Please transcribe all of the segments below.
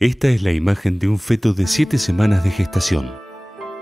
Esta es la imagen de un feto de 7 semanas de gestación.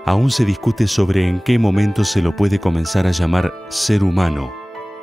Aún se discute sobre en qué momento se lo puede comenzar a llamar ser humano,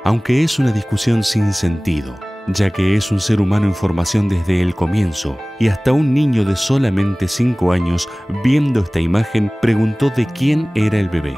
aunque es una discusión sin sentido, ya que es un ser humano en formación desde el comienzo, y hasta un niño de solamente 5 años, viendo esta imagen, preguntó de quién era el bebé.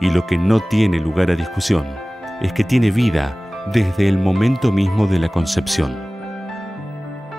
Y lo que no tiene lugar a discusión es que tiene vida desde el momento mismo de la concepción.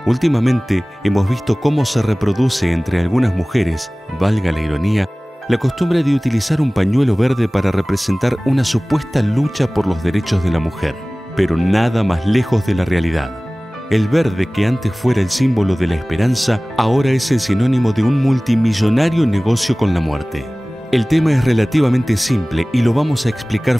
Últimamente hemos visto cómo se reproduce entre algunas mujeres, valga la ironía, la costumbre de utilizar un pañuelo verde para representar una supuesta lucha por los derechos de la mujer, pero nada más lejos de la realidad. El verde que antes fuera el símbolo de la esperanza, ahora es el sinónimo de un multimillonario negocio con la muerte. El tema es relativamente simple y lo vamos a explicar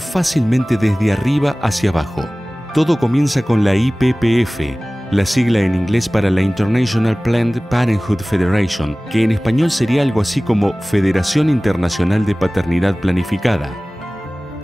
fácilmente desde arriba hacia abajo. Todo comienza con la IPPF, la sigla en inglés para la International Planned Parenthood Federation, que en español sería algo así como Federación Internacional de Paternidad Planificada.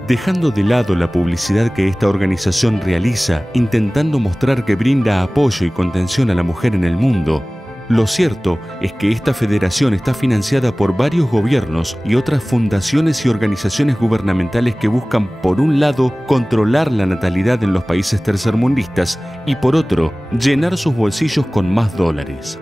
Dejando de lado la publicidad que esta organización realiza, intentando mostrar que brinda apoyo y contención a la mujer en el mundo, lo cierto es que esta federación está financiada por varios gobiernos y otras fundaciones y organizaciones gubernamentales que buscan, por un lado, controlar la natalidad en los países tercermundistas y, por otro, llenar sus bolsillos con más dólares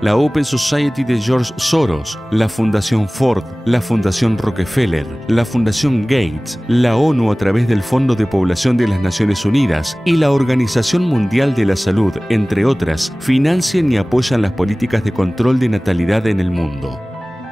la Open Society de George Soros, la Fundación Ford, la Fundación Rockefeller, la Fundación Gates, la ONU a través del Fondo de Población de las Naciones Unidas y la Organización Mundial de la Salud, entre otras, financian y apoyan las políticas de control de natalidad en el mundo.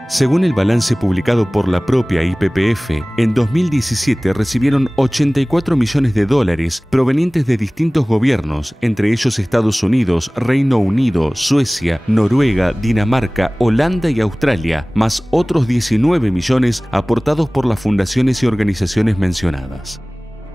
Según el balance publicado por la propia IPPF, en 2017 recibieron 84 millones de dólares provenientes de distintos gobiernos, entre ellos Estados Unidos, Reino Unido, Suecia, Noruega, Dinamarca, Holanda y Australia, más otros 19 millones aportados por las fundaciones y organizaciones mencionadas.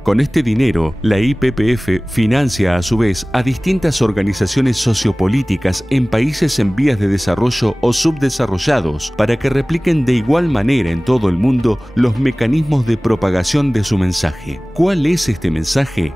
Con este dinero, la IPPF financia a su vez a distintas organizaciones sociopolíticas en países en vías de desarrollo o subdesarrollados para que repliquen de igual manera en todo el mundo los mecanismos de propagación de su mensaje. ¿Cuál es este mensaje?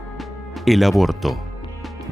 El aborto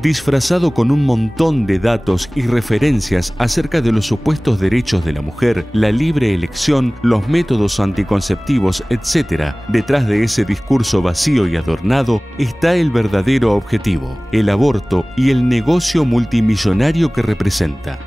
disfrazado con un montón de datos y referencias acerca de los supuestos derechos de la mujer, la libre elección, los métodos anticonceptivos, etc. Detrás de ese discurso vacío y adornado está el verdadero objetivo, el aborto y el negocio multimillonario que representa.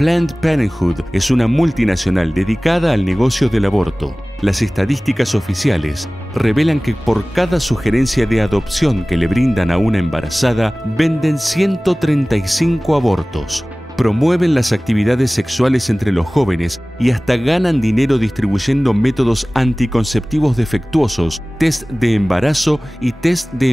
Planned Parenthood es una multinacional dedicada al negocio del aborto. Las estadísticas oficiales revelan que por cada sugerencia de adopción que le brindan a una embarazada, venden 135 abortos, promueven las actividades sexuales entre los jóvenes y hasta ganan dinero distribuyendo métodos anticonceptivos defectuosos, test de embarazo y test de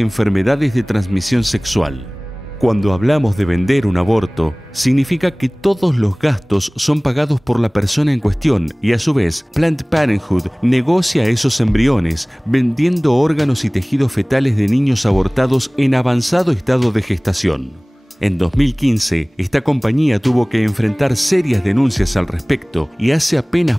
enfermedades de transmisión sexual. Cuando hablamos de vender un aborto, significa que todos los gastos son pagados por la persona en cuestión y a su vez Planned Parenthood negocia esos embriones vendiendo órganos y tejidos fetales de niños abortados en avanzado estado de gestación. En 2015, esta compañía tuvo que enfrentar serias denuncias al respecto y hace apenas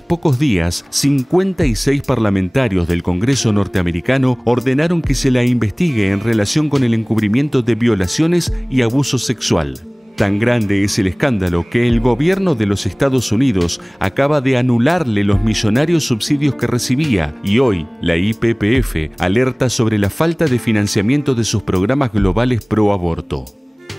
pocos días, 56 parlamentarios del Congreso norteamericano ordenaron que se la investigue en relación con el encubrimiento de violaciones y abuso sexual. Tan grande es el escándalo que el gobierno de los Estados Unidos acaba de anularle los millonarios subsidios que recibía y hoy la IPPF alerta sobre la falta de financiamiento de sus programas globales pro aborto.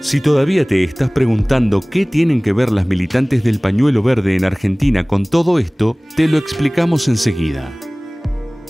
Si todavía te estás preguntando qué tienen que ver las militantes del pañuelo verde en Argentina con todo esto, te lo explicamos enseguida.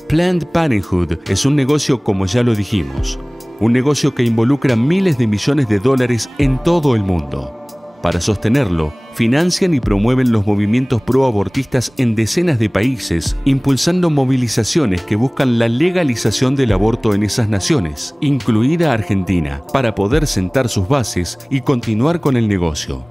Planned Parenthood es un negocio como ya lo dijimos, un negocio que involucra miles de millones de dólares en todo el mundo. Para sostenerlo, financian y promueven los movimientos pro-abortistas en decenas de países, impulsando movilizaciones que buscan la legalización del aborto en esas naciones, incluida Argentina, para poder sentar sus bases y continuar con el negocio.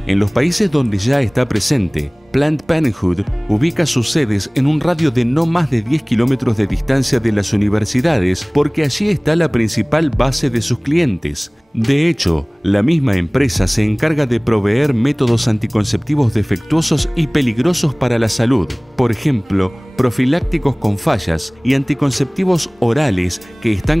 En los países donde ya está presente, Planned Parenthood ubica sus sedes en un radio de no más de 10 kilómetros de distancia de las universidades porque allí está la principal base de sus clientes. De hecho, la misma empresa se encarga de proveer métodos anticonceptivos defectuosos y peligrosos para la salud, por ejemplo, profilácticos con fallas y anticonceptivos orales que están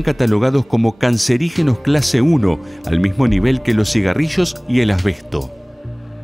catalogados como cancerígenos clase 1, al mismo nivel que los cigarrillos y el asbesto.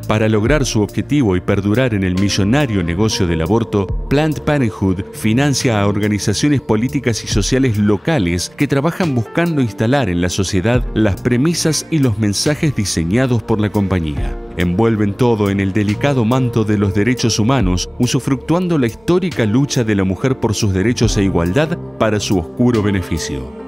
Para lograr su objetivo y perdurar en el millonario negocio del aborto, Planned Parenthood financia a organizaciones políticas y sociales locales que trabajan buscando instalar en la sociedad las premisas y los mensajes diseñados por la compañía. Envuelven todo en el delicado manto de los derechos humanos, usufructuando la histórica lucha de la mujer por sus derechos e igualdad para su oscuro beneficio.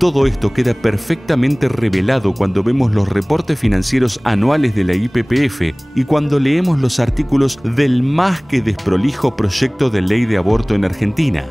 Todo esto queda perfectamente revelado cuando vemos los reportes financieros anuales de la IPPF y cuando leemos los artículos del más que desprolijo proyecto de ley de aborto en Argentina.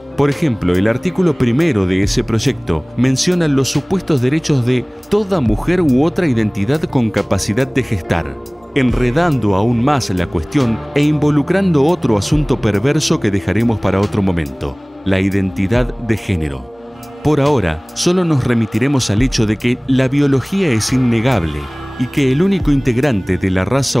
Por ejemplo, el artículo primero de ese proyecto menciona los supuestos derechos de toda mujer u otra identidad con capacidad de gestar, enredando aún más la cuestión e involucrando otro asunto perverso que dejaremos para otro momento, la identidad de género. Por ahora, solo nos remitiremos al hecho de que la biología es innegable y que el único integrante de la raza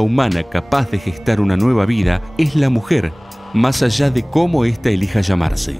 humana capaz de gestar una nueva vida es la mujer, más allá de cómo ésta elija llamarse.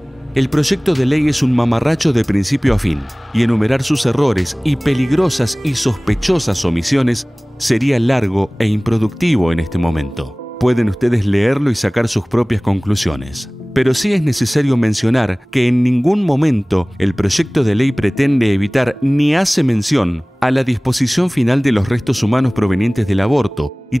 El proyecto de ley es un mamarracho de principio a fin, y enumerar sus errores y peligrosas y sospechosas omisiones sería largo e improductivo en este momento. Pueden ustedes leerlo y sacar sus propias conclusiones pero sí es necesario mencionar que en ningún momento el proyecto de ley pretende evitar ni hace mención a la disposición final de los restos humanos provenientes del aborto y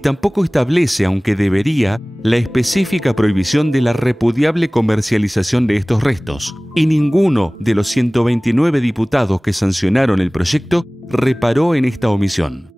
tampoco establece, aunque debería, la específica prohibición de la repudiable comercialización de estos restos. Y ninguno de los 129 diputados que sancionaron el proyecto reparó en esta omisión.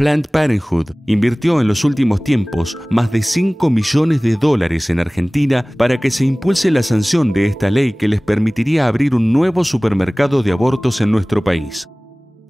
Planned Parenthood invirtió en los últimos tiempos más de 5 millones de dólares en Argentina para que se impulse la sanción de esta ley que les permitiría abrir un nuevo supermercado de abortos en nuestro país.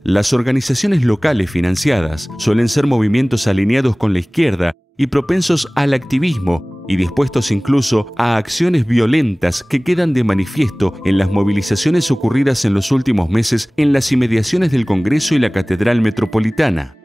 Las organizaciones locales financiadas suelen ser movimientos alineados con la izquierda y propensos al activismo y dispuestos incluso a acciones violentas que quedan de manifiesto en las movilizaciones ocurridas en los últimos meses en las inmediaciones del Congreso y la Catedral Metropolitana.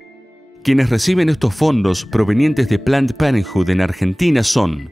Quienes reciben estos fondos provenientes de Planned Parenthood en Argentina son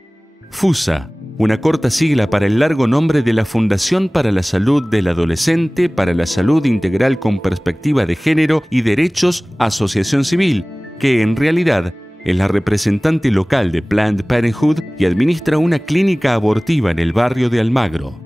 FUSA, una corta sigla para el largo nombre de la Fundación para la Salud del Adolescente, para la Salud Integral con Perspectiva de Género y Derechos Asociación Civil, que en realidad es la representante local de Planned Parenthood y administra una clínica abortiva en el barrio de Almagro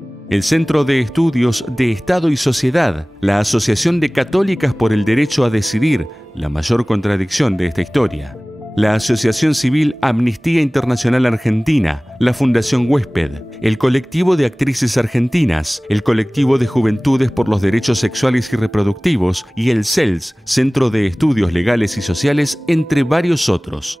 el Centro de Estudios de Estado y Sociedad, la Asociación de Católicas por el Derecho a Decidir, la mayor contradicción de esta historia, la Asociación Civil Amnistía Internacional Argentina, la Fundación Huésped, el Colectivo de Actrices Argentinas, el Colectivo de Juventudes por los Derechos Sexuales y Reproductivos y el CELS, Centro de Estudios Legales y Sociales, entre varios otros.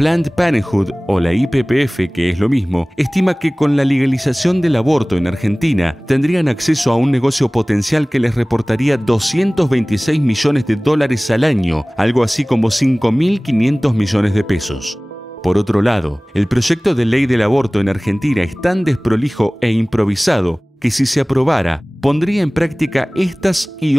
Planned Parenthood o la IPPF, que es lo mismo, estima que con la legalización del aborto en Argentina tendrían acceso a un negocio potencial que les reportaría 226 millones de dólares al año, algo así como 5.500 millones de pesos. Por otro lado, el proyecto de ley del aborto en Argentina es tan desprolijo e improvisado que si se aprobara, pondría en práctica estas y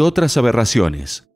otras aberraciones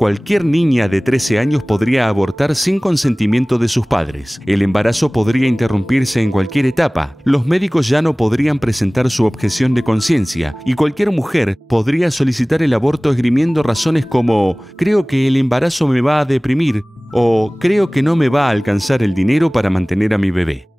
cualquier niña de 13 años podría abortar sin consentimiento de sus padres. El embarazo podría interrumpirse en cualquier etapa. Los médicos ya no podrían presentar su objeción de conciencia y cualquier mujer podría solicitar el aborto esgrimiendo razones como creo que el embarazo me va a deprimir o creo que no me va a alcanzar el dinero para mantener a mi bebé.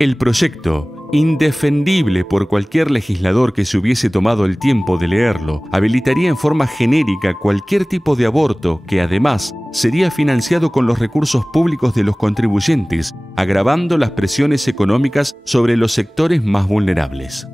El proyecto indefendible por cualquier legislador que se hubiese tomado el tiempo de leerlo, habilitaría en forma genérica cualquier tipo de aborto que además sería financiado con los recursos públicos de los contribuyentes, agravando las presiones económicas sobre los sectores más vulnerables.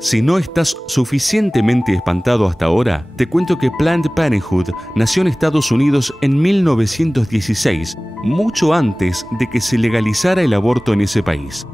Si no estás suficientemente espantado hasta ahora, te cuento que Planned Parenthood nació en Estados Unidos en 1916, mucho antes de que se legalizara el aborto en ese país.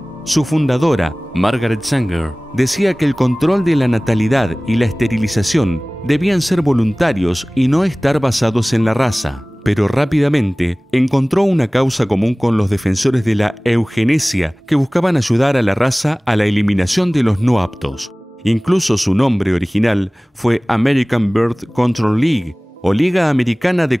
Su fundadora, Margaret Sanger, decía que el control de la natalidad y la esterilización debían ser voluntarios y no estar basados en la raza, pero rápidamente encontró una causa común con los defensores de la eugenesia que buscaban ayudar a la raza a la eliminación de los no aptos. Incluso su nombre original fue American Birth Control League o Liga Americana de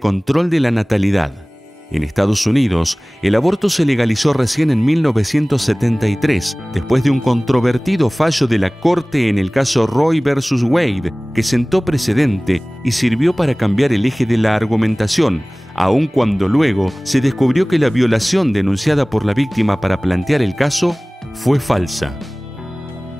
Control de la Natalidad. En Estados Unidos, el aborto se legalizó recién en 1973, después de un controvertido fallo de la Corte en el caso Roy vs. Wade, que sentó precedente y sirvió para cambiar el eje de la argumentación, aun cuando luego se descubrió que la violación denunciada por la víctima para plantear el caso fue falsa.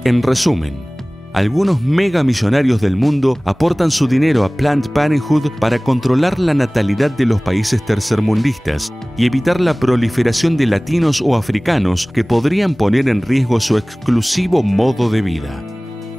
En resumen, algunos megamillonarios del mundo aportan su dinero a Planned Parenthood para controlar la natalidad de los países tercermundistas y evitar la proliferación de latinos o africanos que podrían poner en riesgo su exclusivo modo de vida.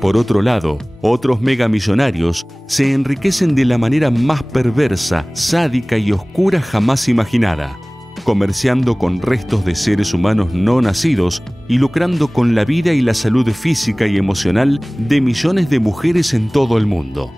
Por otro lado, otros megamillonarios se enriquecen de la manera más perversa, sádica y oscura jamás imaginada, comerciando con restos de seres humanos no nacidos y lucrando con la vida y la salud física y emocional de millones de mujeres en todo el mundo.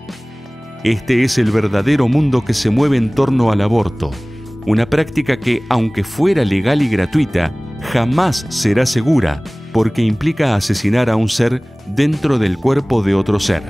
Este es el verdadero mundo que se mueve en torno al aborto, una práctica que, aunque fuera legal y gratuita, jamás será segura porque implica asesinar a un ser dentro del cuerpo de otro ser.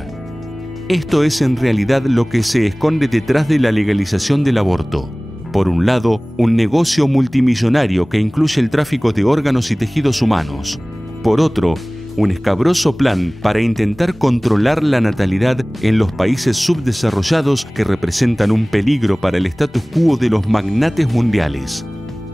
Esto es en realidad lo que se esconde detrás de la legalización del aborto por un lado, un negocio multimillonario que incluye el tráfico de órganos y tejidos humanos. Por otro, un escabroso plan para intentar controlar la natalidad en los países subdesarrollados que representan un peligro para el status quo de los magnates mundiales.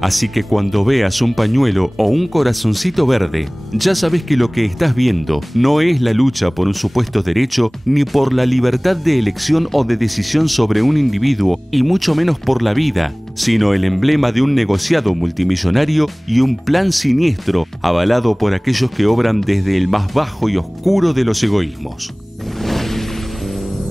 Así que cuando veas un pañuelo o un corazoncito verde, ya sabes que lo que estás viendo no es la lucha por un supuesto derecho ni por la libertad de elección o de decisión sobre un individuo y mucho menos por la vida, sino el emblema de un negociado multimillonario y un plan siniestro avalado por aquellos que obran desde el más bajo y oscuro de los egoísmos.